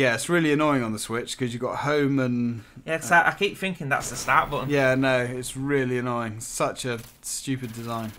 Yeah, it's really annoying on the Switch because you've got home and Yeah, 'cause I, I keep thinking that's the start button. yeah, no, it's really annoying. Such a stupid design.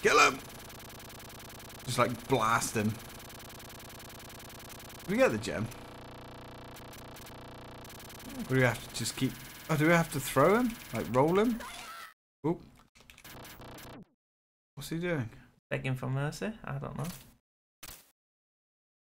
Kill him! Just like blast him. Do we get the gem? Or do we have to just keep? Oh, do we have to throw him? Like roll him? Oop. What's he doing? Begging for mercy? I don't know.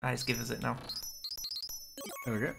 Ah, give us it now. There we go.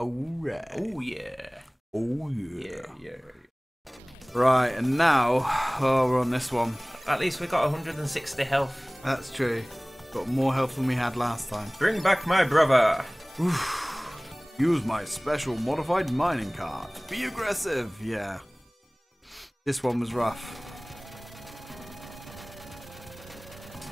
Alright. Oh yeah. Oh Yeah, yeah. Right, and now, oh, we're on this one. At least we got 160 health. That's true. Got more health than we had last time. Bring back my brother. Use my special modified mining cart. Be aggressive, yeah. This one was rough.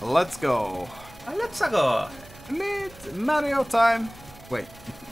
Let's go. Let's go. Lit Mario time. Wait,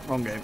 wrong game.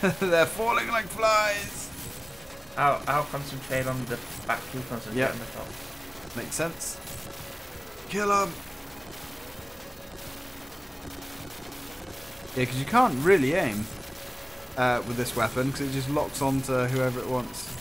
They're falling like flies. I'll, I'll concentrate on the back, you concentrate Yeah. on the top. Makes sense. Kill them! Yeah, because you can't really aim uh, with this weapon because it just locks onto whoever it wants.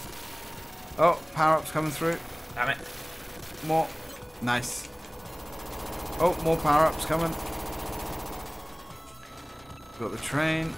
Oh, power-ups coming through. Damn it. More. Nice. Oh, more power-ups coming. Got the train.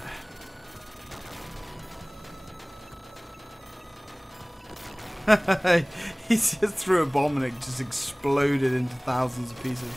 he just threw a bomb and it just exploded into thousands of pieces.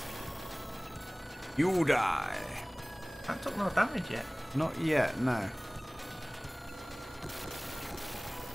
You die. I took no damage yet. Not yet, no.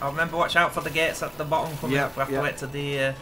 I'll remember watch out for the gates at the bottom coming Yep, up. We have yep. to wait to the uh,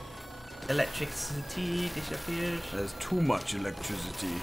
electricity disappears. There's too much electricity.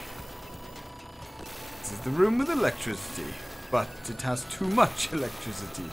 This is the room with electricity, but it has too much electricity.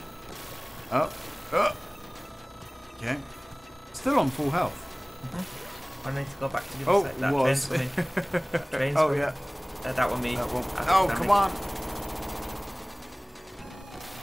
Oh, oh. Okay. Still on full health. I need to go back to the Oh, other side. That was. train's. That train's oh yeah, Uh, that one me. that one. Oh come on.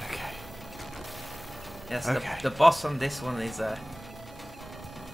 Okay. Yes, Okay. the, the boss on this one is uh,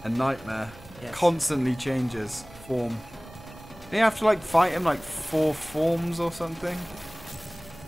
A nightmare. Yes. Constantly changes form. Do you have to like fight him like four forms or something?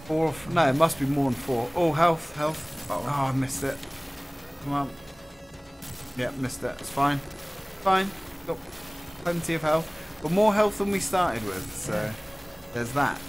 Four? No, it must be more than four. Oh, health, health. Oh. Oh, I missed it. Come on. Yep, missed it. It's fine. Fine. Got plenty of health. But more health than we started with, so Yeah. there's that.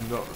We've got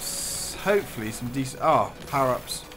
hopefully some decent. Oh, power ups. Ah,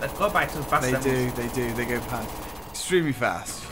they go by too fast. They them do, they do. They go past extremely fast.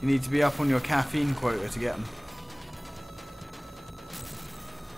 You need to be up on your caffeine quota to get them.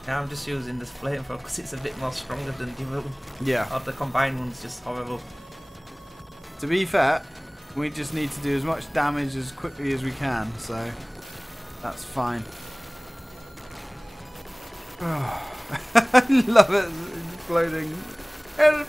Yeah, I'm just using this flamethrower because it's a bit more stronger than the other. Yeah. Or the combined one's just horrible. To be fair, we just need to do as much damage as quickly as we can, so that's fine. I love it exploding. Help!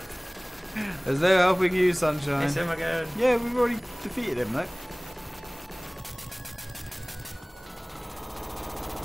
There's no helping you, sunshine. Yes, him again. Yeah, we've already defeated him, look.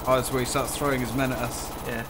Oh, that's where he starts throwing his men at us. Yeah.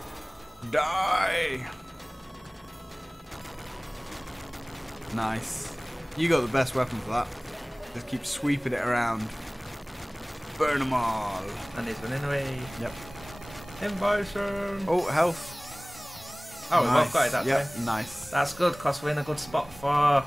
Die! Nice. You got the best weapon for that. Just keep sweeping it around. Burn them all. And he's running away. Yep. Bison. Oh, health. Oh, we nice. both got it that yep, time. nice. That's good because we're in a good spot for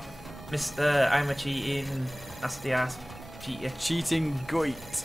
Mr. I'm a cheating, nasty ass cheater. Cheating goit.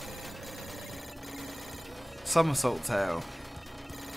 Somersault tail.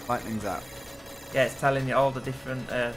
Lightning's out. Yeah, it's telling you all the different uh,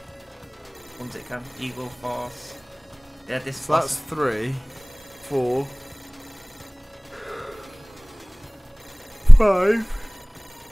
ones it can. Eagle Force. Yeah, this So that's three, four, five.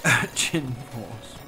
Chin force.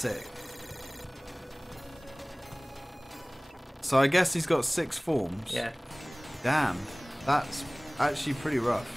Six. So I guess he's got six forms. Yeah, Damn. That's actually pretty rough.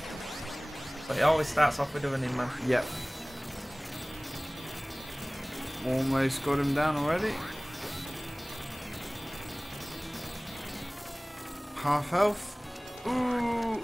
but it always starts off with a running man. Yep. Almost got him down already. Half health. Ooh.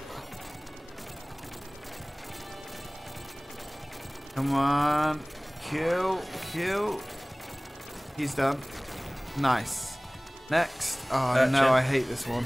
Come on. Kill. Kill. He's done. Nice. Next. Oh Urchin. no, I hate this one.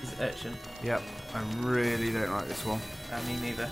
He's urchin. Yep. I really don't like this one. Uh, me neither.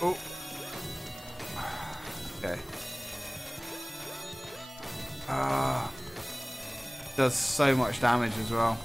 Oh. Okay. Ah. Does so much damage as well.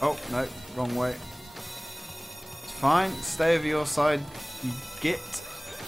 Oh, no. Wrong way. It's fine. Stay over your side, you git.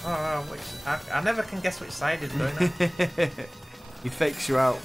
Oh, which I, I never can guess which side is going he fakes you out.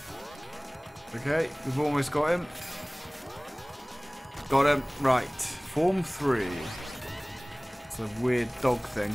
Okay, we've almost got him. Got him. Right. Form three. It's a weird dog thing.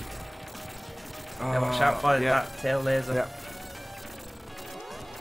yeah, watch out for Oh, yeah. that tail laser. Yeah.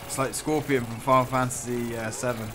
It's like Scorpion from Final Fantasy uh, 7.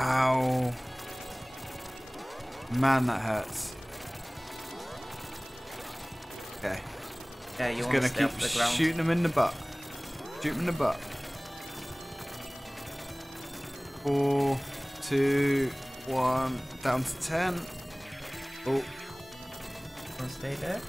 Ow. Man, that hurts. Okay. Yeah, you Just gonna keep off the ground. shooting him in the butt. Shoot him in the butt. Four, two, one, down to ten. Oh, Want to stay there?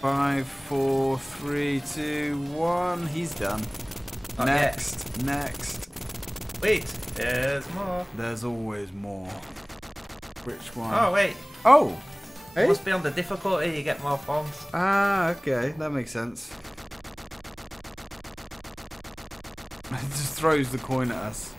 five, four, three, two, one. He's done. Not yet. next, next. Wait, there's more. There's always more. Which one? Oh, wait. Oh! Hey? Must be on the difficulty, you get more forms. Ah, okay, that makes sense. It just throws the coin at us.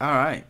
Alright,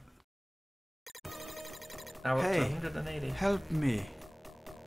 Now Hey. 180. help me.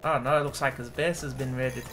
Oh no, it looks like his base has been raided.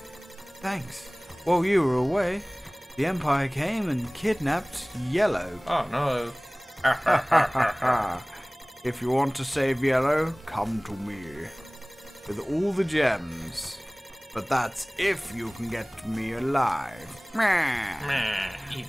Thanks. While you were away, the Empire came and kidnapped Yellow. Oh no. if you want to save Yellow, come to me. With all the gems. But that's if you can get me alive.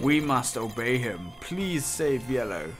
We must obey him. Please save Yellow.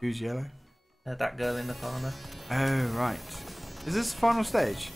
Who's Yellow? Uh, that girl in the corner. Oh, right. Is this the final stage?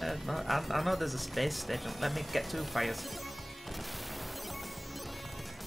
Uh, no, I, I know there's a space station. Let me get two fires.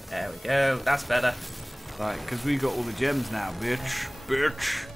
There we go. That's better. Right, because we got all the gems now, bitch. Bitch.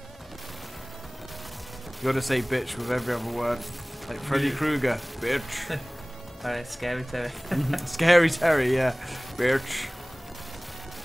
You gotta say bitch with every other word. Like Freddy Krueger. Bitch. Alright, scary Terry. Scary Terry, yeah. Bitch.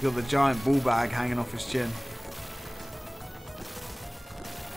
You got the giant ball bag hanging off his chin.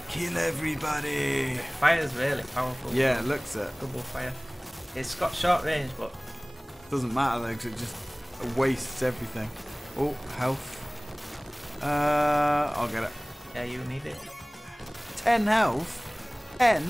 Kill everybody. Fire's really powerful. Yeah, it looks it. Double fire. It's got short range, but Doesn't matter though, because it just wastes everything. Oh, health. Uh, I'll get it. yeah, you need it. 10 health? 10?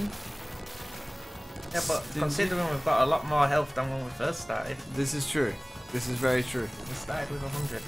Yeah, but Stingy. considering we've got a lot more health than when we first started, This is true. This is very true. we started with 100.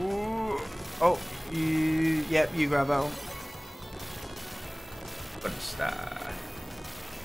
Ooh. Oh, you. Yep, you grab that one. Good start.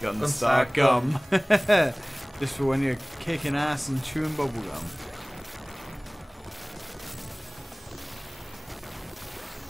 Gun Gun star star gum. Just for when you're kicking ass and chewing bubble gum.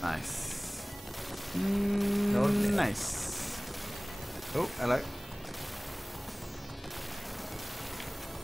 Nice. Mm, Lovely. nice. Oh, hello.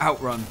Outrun.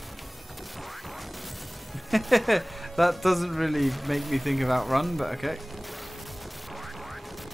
that doesn't really make me think of Outrun, but okay.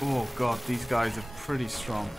Oh god, these guys are pretty strong.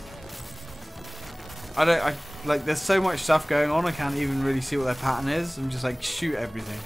I don't, I, like, there's so much stuff going on, I can't even really see what their pattern is. I'm just like, shoot everything.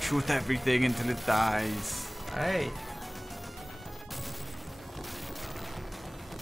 Shoot everything until it dies. Hey,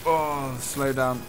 Oh, slow down.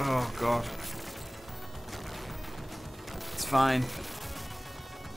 Oh god. It's fine.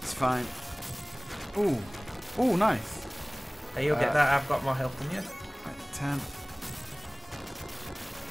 It's fine. Ooh. Ooh, nice. hey, you'll Uh, get that. I've got more health than you. 10.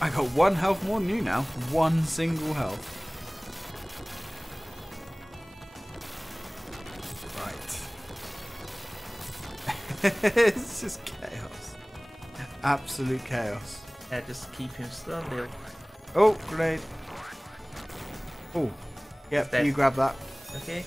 I got one health more than you now. One single health. Right. it's just. Absolute chaos. Yeah, just keep him stunned. He'll- Oh, grenade. Oh. Yep, Dead. you grab that. Okay.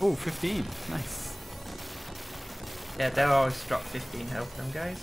Oh, 15. Nice. Yeah, they'll always drop 15 health, them guys.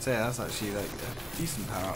So yeah, that's actually like a decent power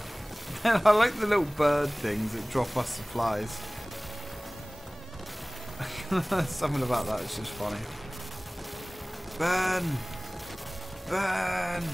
up. I like the little bird things that drop us supplies. Something about that is just funny. Burn! Burn!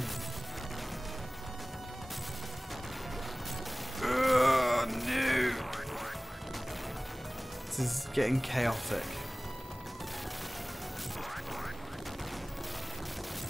getting chaotic.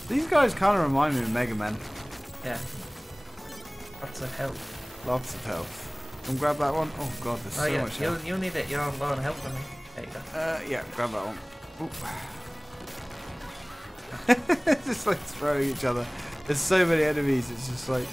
These guys kind of remind me of Mega Man. Yeah. Lots of health. Lots of health. Come grab that one? Oh god, there's oh, so yeah. much you'll, health. You'll need it. You're on low on health for me. There you go. Uh, yeah, grab that one. just like throwing each other. There's so many enemies, it's just like...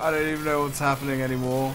I don't even know what's happening anymore.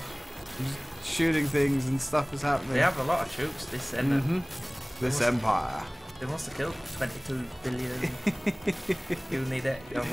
Shooting things and stuff is happening. They have a lot of troops. This end. hmm This must- empire. They must have killed 22 billion. you need it. You're.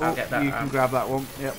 I'll Oh, get that. you can um, grab that one. Yep.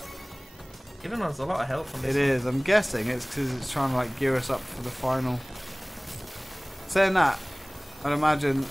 Giving us a lot of help on this. It is. I'm guessing it's because it's trying to like gear us up for the final. Saying that, I'd imagine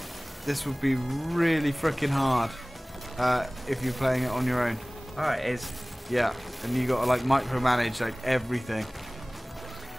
this would be really freaking hard uh, if you're playing it on your own. Oh, it is. Yeah, and you got to like micromanage like everything.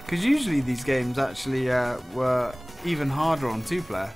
Because usually these games actually uh, were even harder on two player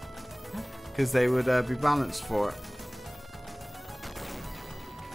because they would uh, be balanced for it.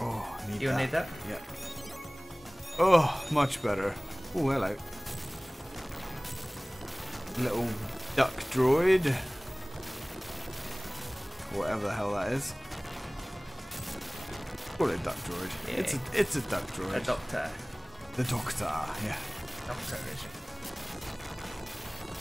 Oh, I need You that. need that. Yeah. Oh, much better. Oh, hello. Little duck droid. Whatever the hell that is. Call it duck droid. It's a it's a duck droid. A doctor. the doctor, yeah. Doctor vision.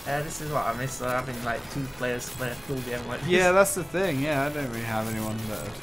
Uh, this is what I miss. Uh, having like two players play a full game like this. Yeah, that's the thing. Yeah, I don't really have anyone that would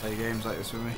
play games like this with me.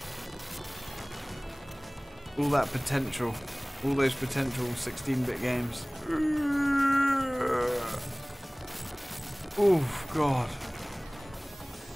All that potential. All those potential 16-bit games. Oh, God.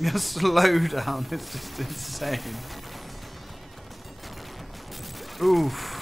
Your slowdown is just insane. Oof.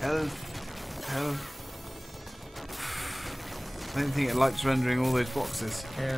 Health. Health. I don't think it likes rendering all those boxes. Yeah.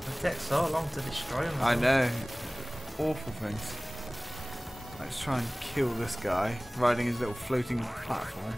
It takes so long to destroy them. I know. Awful things. Let's try and kill this guy riding his little floating platform.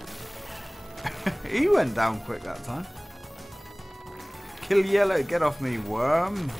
he went down quick that time. Kill yellow, get off me, worm.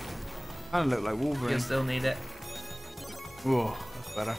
Kind of look like Wolverine. You Wolverine. still need it. Oh, that's better.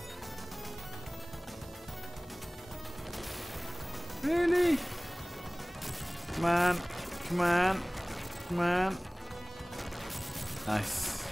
Really? Come on, come on, come on. Nice.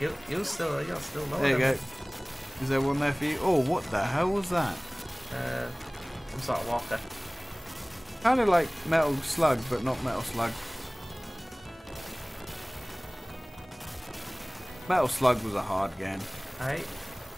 You you still you're still low. There you go. Is there one there for you? Oh, what the hell was that? Uh, some sort of walker. Kind of like Metal Slug, but not Metal Slug. Metal Slug was a hard game. Right.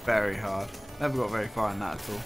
Very hard. Never got very far in that at all.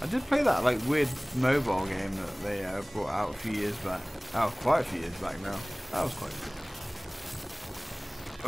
I did play that like weird mobile game that they uh, brought out a few years back. Oh, quite a few years back now. That was quite good.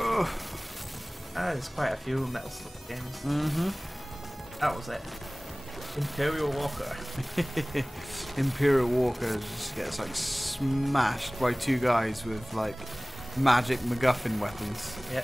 Ugh. Ah, there's quite a few Metal Slug games. Mm-hmm. That was it. Imperial Walker. Imperial Walker just gets like smashed by two guys with like magic MacGuffin weapons. Yeah.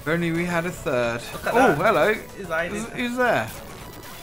If only we had a third. Oh, that. hello. Who's, who's there?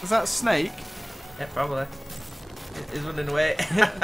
That Snake? Yeah, probably. He- He's running away.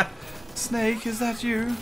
Snake, is that you?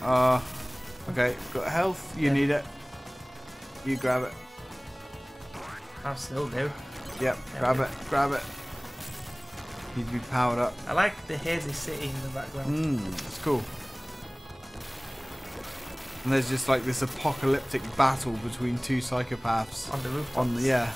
Uh, okay, got health. You Yeah. need it. You grab it. I still do. Yep, Yeah, grab it, grab it. Need to be powered up. I like the hazy city in the background. Mmm, it's cool. And there's just like this apocalyptic battle between two psychopaths On the roof. on the yeah.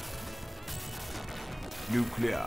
Nuclear,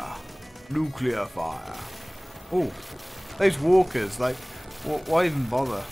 nuclear fire. Oh, those walkers! Like, wh- why even bother?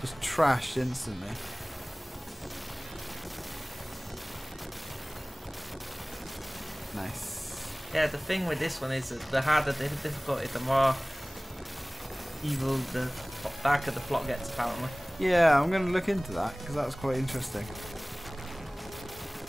Just trashed instantly. Nice. Yeah, the thing with this one is that the harder the difficulty, the more evil the darker the plot gets. Apparently. Yeah, I'm going to look into that because that's quite interesting.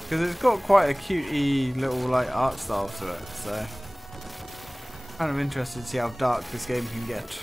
Because it's got quite a cutey little like art style to it, so kind of interested to see how dark this game can get.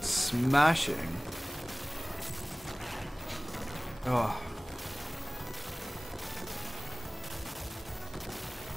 Smashing. Oh.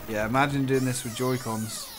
Yeah, imagine doing this with Joy-Cons.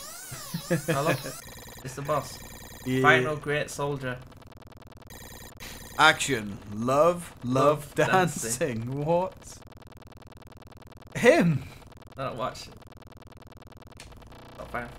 I love it. It's the boss. Yeah. Final great soldier. Action. Love, love, Love dancing. What? Him. No, watch. Not fine.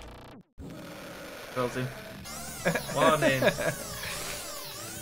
Kills him. Warning.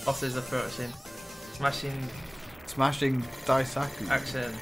Boss is approaching. Smashing Smashing Daisaku. action.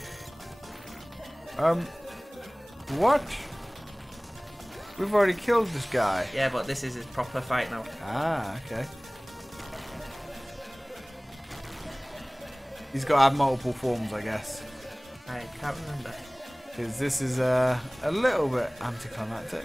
Um, what? We've already killed this guy. Yeah, but this is his proper fight now. Ah, okay. He's got to have multiple forms, I guess. I can't remember. Because this is uh, a little bit anticlimactic.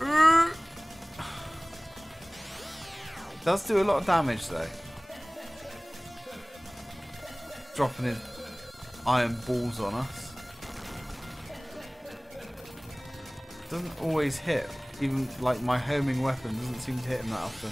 Does do a lot of damage though. Dropping his iron balls on us. Doesn't always hit. Even like my homing weapon doesn't seem to hit him that often.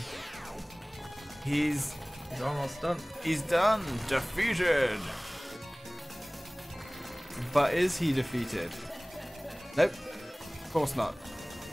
He's He's almost done. He's done. Defeated. But is he defeated? Nope. Of course not.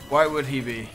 Why would he be?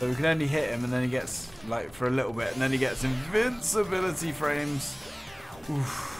So we can only hit him and then he gets, like, for a little bit, and then he gets invincibility frames. Oof.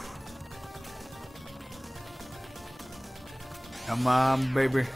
Come on, baby.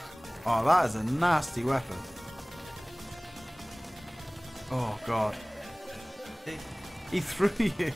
Oh, that is a nasty weapon. Oh, God. He threw you.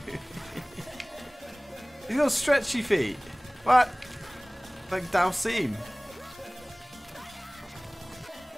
He's got stretchy feet. What? Like Dhalsim.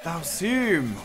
Dhalsim.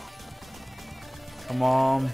Come on.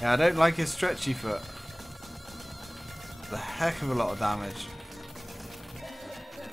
Yeah, I don't like his stretchy foot. The heck of a lot of damage.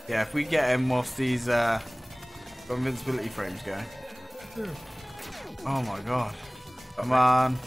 Yeah, if we get him whilst these uh, invincibility frames go. Oh my god. Come on.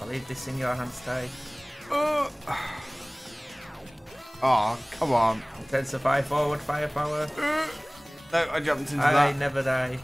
I'll leave this in your hands, Ty. Uh. Oh, come on. Intensify forward firepower. Uh. No, I jumped into I that. never die.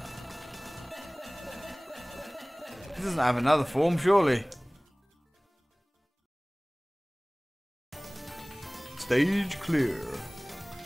He doesn't have another form, surely. Stage clear.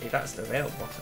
Hey, that's the real boss.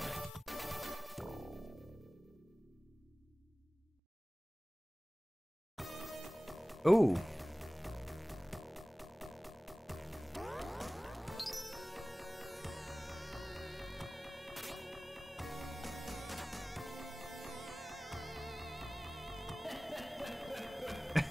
Ooh.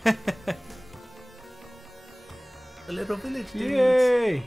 The little village dudes. Yay!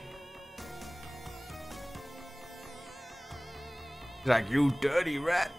He's like, you dirty rat.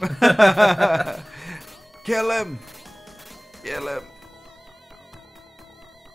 Kill him! Kill him!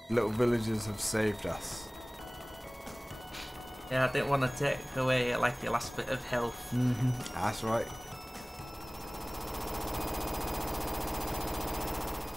Little villagers have saved us. Yeah, I didn't want to take away like your last bit of health. Mm-hmm. That's right.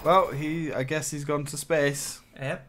Well, he. I guess he's gone to space. Yep.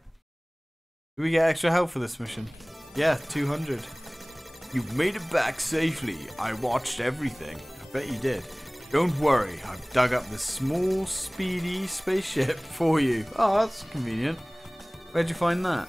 Do we get extra health for this mission? Yeah, 200. You've made it back safely. I watched everything. I bet you did. Don't worry, I've dug up this small, speedy spaceship for you. Oh, that's convenient. Where'd you find that?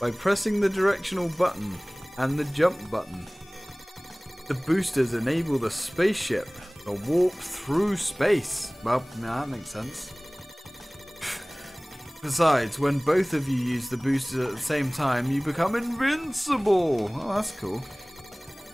By pressing the directional button and the jump button. The boosters enable the spaceship to warp through space. Well, that makes sense. Besides, when both of you use the boosters at the same time, you become invincible. Oh, that's cool.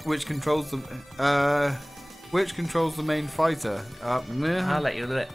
Which controls the uh, which controls the main fighter? Uh. I'll let you do it.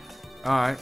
All right.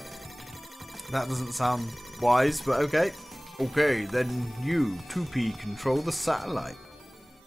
That doesn't sound wise, but okay. Okay, then you, 2P, control the satellite.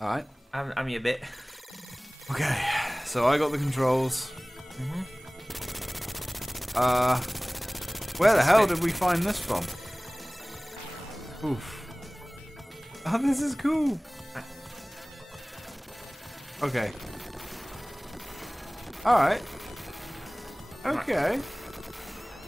All right. I'm, I'm your bit. Okay, so I got the controls. Uh, where the hell did we find this from? Oof. Oh, this is cool. Okay. All right. Okay.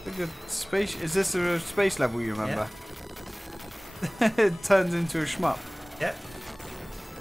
Look at space. Is this a space level you remember? it turns into a shmup. Yep.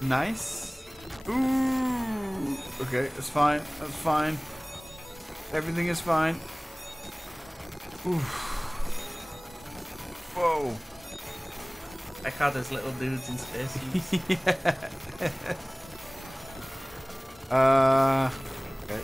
Nice. Ooh. Okay, that's fine. That's fine. Everything is fine. Oof. Whoa. I call those little dudes in space. yeah. Uh, okay.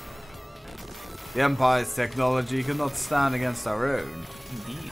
The Empire's technology cannot stand against our own. Indeed.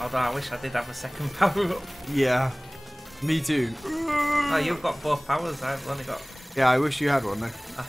Although I wish I did have a second power up. Yeah, me too. Oh, you've got both powers. I've only got. Yeah, I wish you had one though. Ah.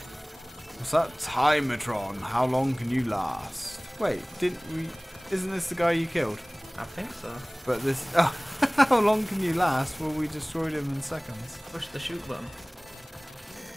What's that? Timetron. How long can you last? Wait, didn't we? Isn't this the guy you killed? I think so. But this. Oh, how long can you last? Well, we destroyed him in seconds. Push the shoot button.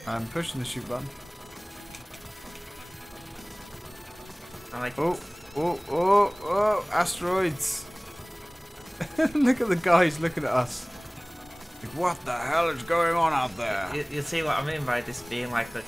I'm pushing the shoot button. I like Oh, oh, oh, oh! Asteroids! Look at the guys looking at us. Like, what the hell is going on out there? You, you see what I mean by this being like the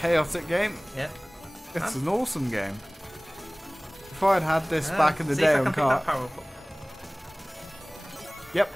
chaotic game. yeah. It's an awesome game. If I'd had this Ah, back in the day I on cart. that power up. Yep.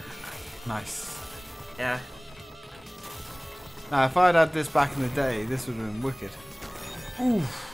Nice. Yeah. Now, if I'd had this back in the day, this would have been wicked. Oof.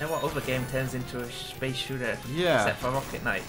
You know what other game turns into a space shooter? Yeah. Except for Rocket Knight.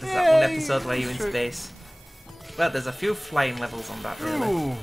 There's that one episode where you're in space. Well, there's a few flying levels on that, really. Ooh.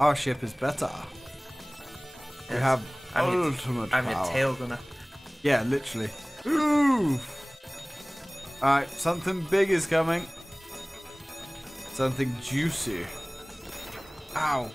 Our ship is better. We have I'm your- ultimate I'm your tail gunner. Yeah, literally. Ooh. Alright, something big is coming. Something juicy. Ow.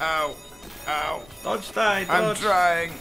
Ow. Ow. Dodge die, I'm dodge. trying.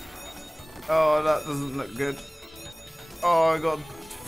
Oh, that doesn't look good. Oh, I got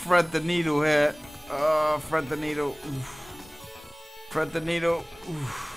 thread the needle here. Oh, thread the needle. Oof. Thread the needle. Oof.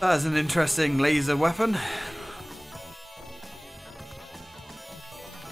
That is an interesting laser weapon.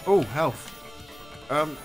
Oh, health. Um.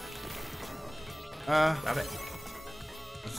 Uh, Grab it.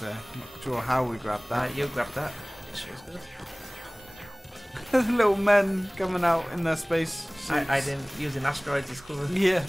I'm not sure how we grab that. Right, you grab that. Little men coming out in their space. I, I didn't using asteroids as cover. Yeah.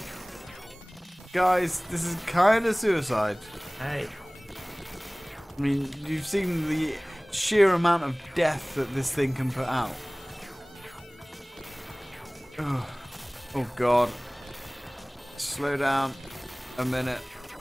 Guys, this is kind of suicide. Hey, I mean, you've seen the sheer amount of death that this thing can put out. Ugh. Oh god. Slow down a minute.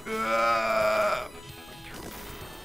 Ugh.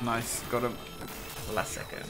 Nice, got him. last second.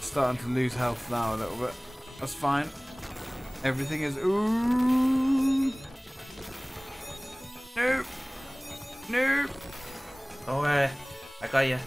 Starting to lose health now a little bit. That's fine. Everything is. Ooh. Nope. Nope. Oh, uh, I got you.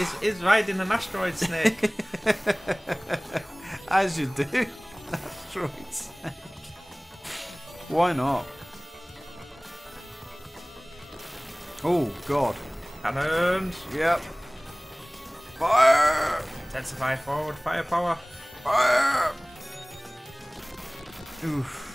Is is riding an asteroid snake? As you do. Asteroid snake. Why not? Oh god. Cannons. Yep. Fire! Intensify forward firepower. Fire! Oof.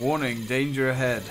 Warning, danger ahead.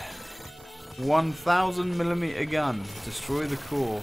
1000 millimeter gun. Destroy the core.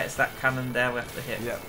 It's that cannon there we have to hit. Yep.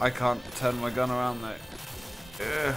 I can't turn my gun around though. Ugh.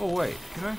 Oh wait, can I?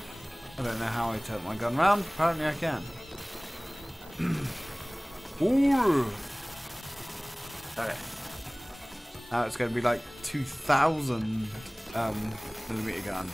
I don't know how I turn my gun around. Apparently I can. Ooh. Sorry. Now it's going to be like 2,000 um, millimeter gun.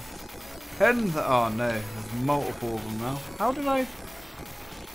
10. Th- oh no, there's multiple of them now. How did I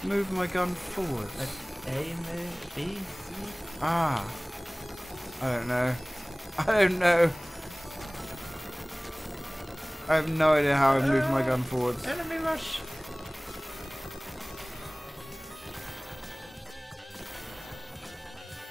move my gun forward? A, maybe, B, C. Ah. I don't know. I don't know. I have no idea how I moved my gun forwards. Enemy rush.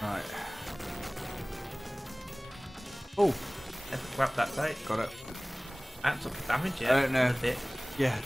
Right. Oh, grab that right. got it. Haven't took damage yeah. I don't know. Yeah.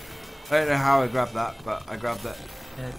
I don't know how I grabbed that, but I grabbed it.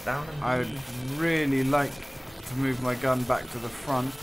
Down and I would really like to move my gun back to the front.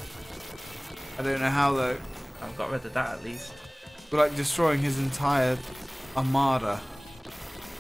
I don't know how though. I've got rid of that at least. We're like destroying his entire armada.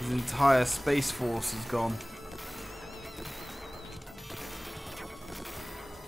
His entire space force is gone.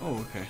Oh, okay.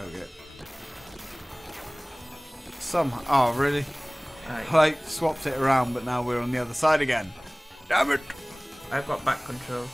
Okay. Some. Oh, really? Right. I like swapped it around, but now we're on the other side again. Damn it! I've got back control.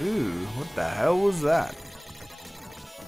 Ooh, what the hell was that?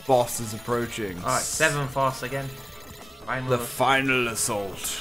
boss is approaching. Alright, seven force again. Final. The final assault.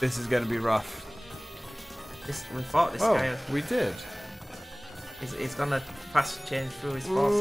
This is going to be rough. this, we fought this oh, guy. we did. He's, he's gonna fast change through his forces.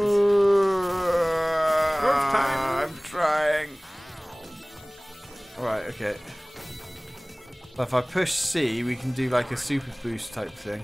time. I'm trying. Alright, okay. So if I push C, we can do like a super boost type thing.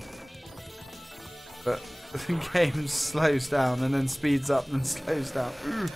But the game slows down and then speeds up and then slows down. Oof.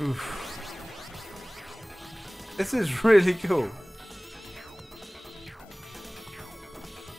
Oof. This is really cool.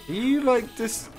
Are you like this,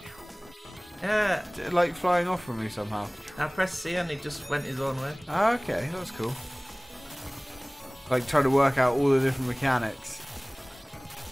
Yeah, like flying off from me somehow? I pressed C and he just went his own way. Ah, okay, that's cool. Like trying to work out all the different mechanics.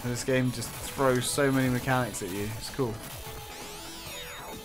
And this game just throws so many mechanics at you. It's cool.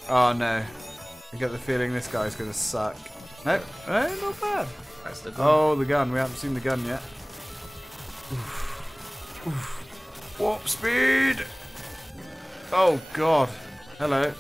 Oh no. I get the feeling this guy's gonna suck. No, no, not bad. That's the gun. Oh, the gun. We haven't seen the gun yet. Oof. Oof. Warp speed! Oh god. Hello.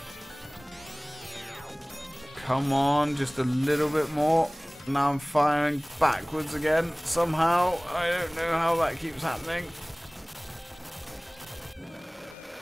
Come on, just a little bit more. Now I'm firing backwards again. Somehow. I don't know how that keeps happening.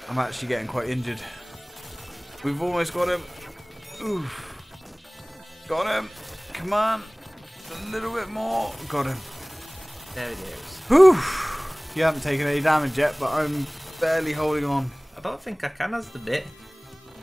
I'm actually getting quite injured. We've almost got him. Oof. Got him. Come on. A little bit more. Got him. There it is. Whew. You haven't taken any damage yet, but I'm barely holding on. I don't think I can as the bit.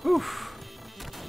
Whew.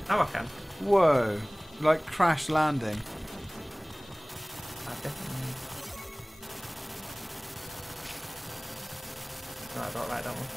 Now I can. Whoa. Like crash landing. I definitely. No, I don't like that one.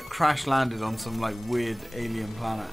Like crash landed on some like weird alien planet.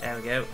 There we go.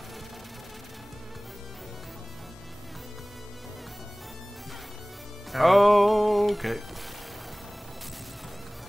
Oh, okay.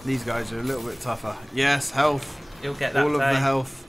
These guys are a little bit tougher. Yes, health. You'll get that All of time. the health.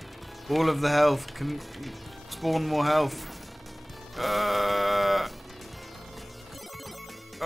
All of the health. Can spawn more health.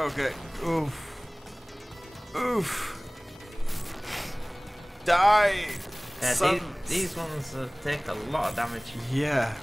Okay. Oof. Oof. Die. Yeah, these, these ones uh, take a lot of damage. Yeah.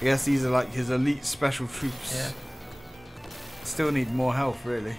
I guess these are like his elite special troops. Yeah. Still need more health, really.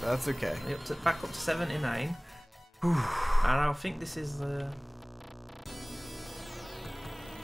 That's okay. Up to, back up to 79. and I think this is uh,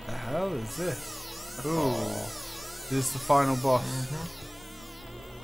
The hell is this? Ooh. Is this the final boss? mhm.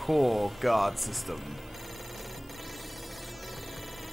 Core guard system.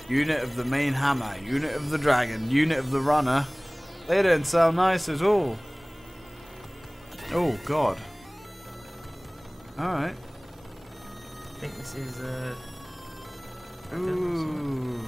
Unit of the main hammer, unit of the dragon, unit of the runner. They don't sound nice at all. Oh god. Alright. I think this is uh, Ooh.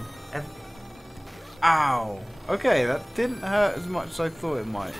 Ow. Okay, that didn't hurt as much as I thought it might.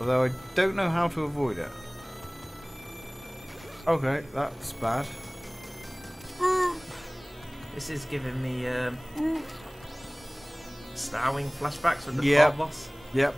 Although I don't know how to avoid it. Okay, that's bad. this is giving me um, Starwing flashbacks with the Yep. boss. Yep.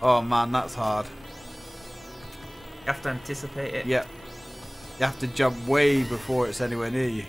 Oh man, that's hard. You have to anticipate it. Yep. You have to jump way before it's anywhere near you.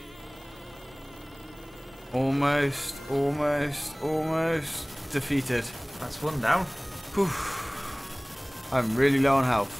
Almost, almost, almost defeated. That's one down. Poof. I'm really low on health.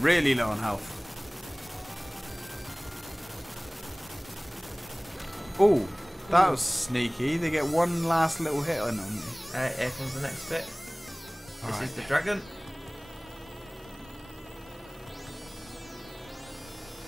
Really low on health. Oh, that was sneaky. They get one last little hit on them. Alright, here comes the next bit. This Alright. is the dragon.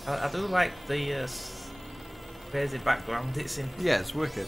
I, I do like the uh, crazy background it's in. Yeah, it's wicked.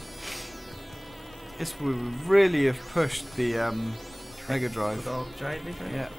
This would really have pushed the um, Mega Drive. Drive, right? Yeah.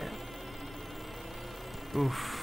Oof.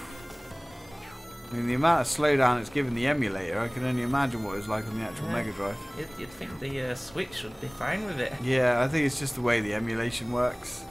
I mean, the amount of slowdown it's given the emulator, I can only imagine what it's like on the actual Yeah. Mega Drive. You'd, think the uh, Switch would be fine with it. Yeah, I think it's just the way the emulation works.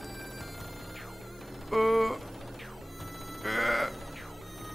Uh, uh,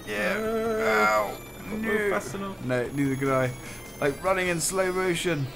yeah. Ow. No. No, neither could I. Like running in slow motion.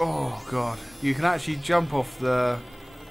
Oh god. You can actually jump off the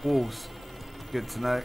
walls. Good to know.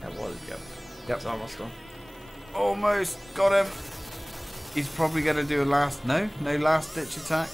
That was jump. Yep. It's almost done. Almost got him. He's probably going to do a last. No, no last ditch attack.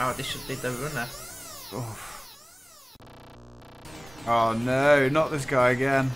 Oh, this should be the runner. Oh. Oh no, not this guy again.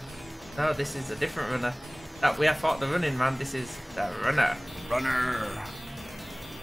No, this is a different runner. That we have fought the running man. This is the runner. Runner.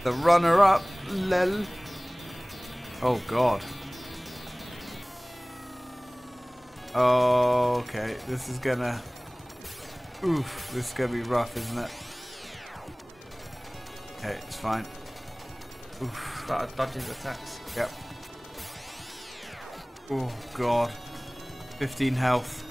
The runner up, lel. Oh god. Oh, okay. This is gonna. Oof, this is gonna be rough, isn't it? Okay, it's fine. Oof. Started dodging attacks. Yep. Oh god. 15 health.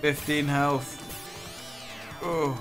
15 health. Oh.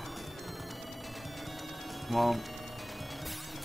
Come on.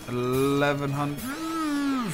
1100. Hmm.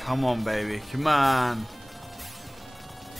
Come on, baby. Come on.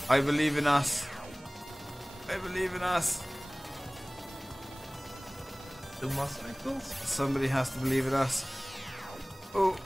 I believe in us. I believe in us. Two more cycles. Somebody has to believe in us. Oh.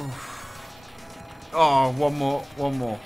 Oof. Oh, one more. One more.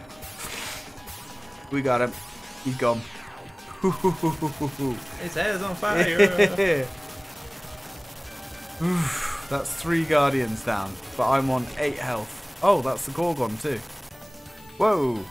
We got him. He's gone. His hair's on fire. Oof, that's three guardians down, but I'm on eight health. Oh, that's the Gorgon too. Whoa.